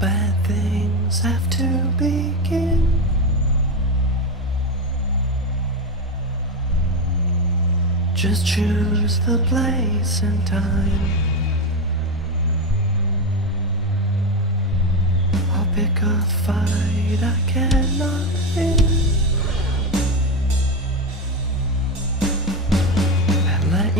battles have to begin. Just choose the place and time. I'll pick a fight I cannot win.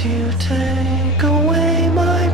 to take away my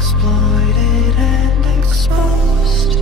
exploited and exposed.